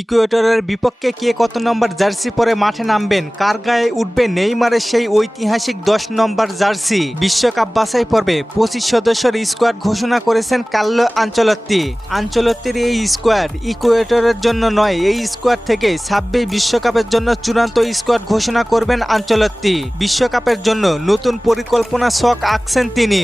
ইকুয়েটরের বিপক্ষে কে কত নম্বর জার্সি পরে মাঠে নামবেন? কার গায়ে উঠবে নেইমারের সেই ঐতিহাসিক দশ নম্বর জার্সি? বিশ্বকাপ বাছাই পর্বে পঁচিশ সদস্যের স্কোয়াড ঘোষণা করেছেন কাল্লো আঞ্চলত্তি। আঞ্চলত্তির এই স্কোয়াড ইকুয়েটরের জন্য নয়, এই স্কোয়াড থেকে ছাব্বিশ বিশ্বকাপের জন্য চূড়ান্ত স্কোয়াড ঘোষণা করবেন আঞ্চলত্তি। বিশ্বকাপের জন্য নতুন পরিকল্পনা শখ আঁকছেন তিনি।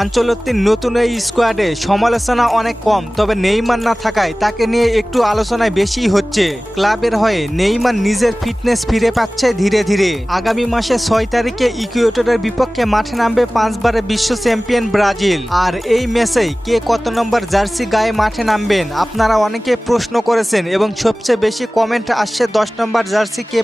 আঞ্চলত্তির নতুন এই স্কোয়াডে সমালোচনা অনেক কম, তবে নেইমার না থাকায় তাকে নিয়ে একটু আলোচনায় বেশি হচ্ছে। ক্লাবের হয়ে নেইমার নিজের ফিটনেস ফিরে পাচ্ছে ধীরে ধীরে। আগামী মাসে ছয় তারিখে ইকুয়েটরের বিপক্ষে মাঠে নামবে পাঁচবারের বিশ্ব চ্যাম্পিয়ন ব্রাজিল। আর এই ম্যাচেই কে কত নম্বর জার্সি গায়ে মাঠে নামবেন, আপনারা অনেকে প্রশ্ন করেছেন এবং সবচেয়ে বেশি কমেন্ট আসছে দশ নম্বর জার্সি কে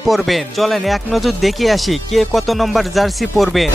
পরবেন। চলেন এক নজর দেখে আসি কে কত নম্বর জার্সি পরবেন।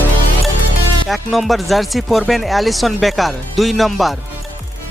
এক নম্বর জার্সি পরবেন অ্যালিসন বেকার, দুই নম্বর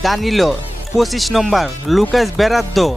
দানিলো, পঁচিশ নম্বর লুকাস বেরাদ্দো।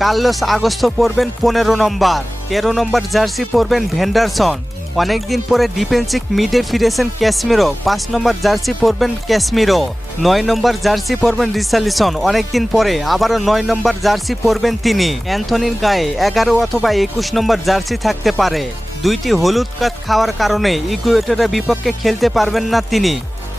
কার্লোস আগস্ট পরবেন পনেরো নম্বর, তেরো নম্বর জার্সি পরবেন ভেন্ডারসন। অনেকদিন পরে ডিফেন্সিভ মিডে ফিরেছেন ক্যাসমিরো, পাঁচ নম্বর জার্সি পরবেন ক্যাসমিরো, নয় নম্বর জার্সি পরবেন রিসালিসন। অনেকদিন পরে আবারও নয় নম্বর জার্সি পরবেন তিনি। অ্যান্থনির গায়ে এগারো অথবা একুশ নম্বর জার্সি থাকতে পারে। দুইটি হলুদ কার্ড খাওয়ার কারণে ইকুয়েটরের বিপক্ষে খেলতে পারবেন না তিনি।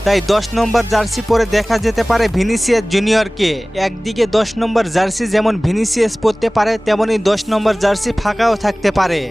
তাই দশ নম্বর জার্সি পরে দেখা যেতে পারে ভিনিসিয়াস জুনিয়রকে। একদিকে দশ নম্বর জার্সি যেমন ভিনিসিয়াস পরতে পারে তেমনই দশ নম্বর জার্সি ফাঁকাও থাকতে পারে।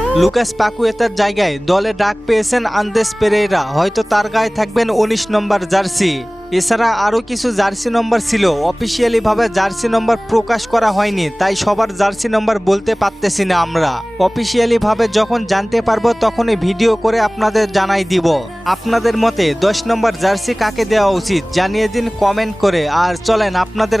লুকাস পাকুয়েতার জায়গায় দলে ডাক পেয়েছেন আন্দেস পেরেরা হয়তো তার গায়ে থাকবেন উনিশ নম্বর জার্সি। এছাড়া আরও কিছু জার্সি নম্বর ছিল। অফিসিয়ালিভাবে জার্সি নম্বর প্রকাশ করা হয়নি, তাই সবার জার্সি নম্বর বলতে পারতেছি না আমরা। অফিসিয়ালিভাবে যখন জানতে পারব তখনই ভিডিও করে আপনাদের জানাই দিব। আপনাদের মতে দশ নম্বর জার্সি কাকে দেওয়া উচিত, জানিয়ে দিন কমেন্ট করে। আর চলেন আপনাদের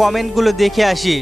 কমেন্টগুলো দেখে আসি।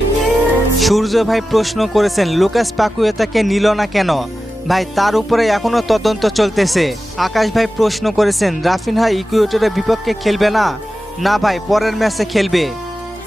সূর্য ভাই প্রশ্ন করেছেন, লুকাস পাকুয়েতাকে নিল না কেন? ভাই, তার উপরে এখনও তদন্ত চলতেছে। আকাশ ভাই প্রশ্ন করেছেন, রাফিনহা ইকুয়েটরের বিপক্ষে খেলবে না? না ভাই, পরের ম্যাচে খেলবে।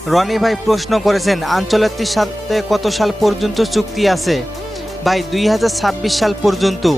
রনি ভাই প্রশ্ন করেছেন আঞ্চলিকটির সাথে কত সাল পর্যন্ত চুক্তি আছে? ভাই, দুই হাজার ছাব্বিশ সাল পর্যন্ত।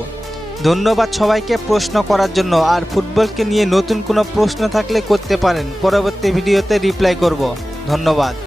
ধন্যবাদ সবাইকে প্রশ্ন করার জন্য। আর ফুটবলকে নিয়ে নতুন কোনো প্রশ্ন থাকলে করতে পারেন। পরবর্তী ভিডিওতে রিপ্লাই করব। ধন্যবাদ।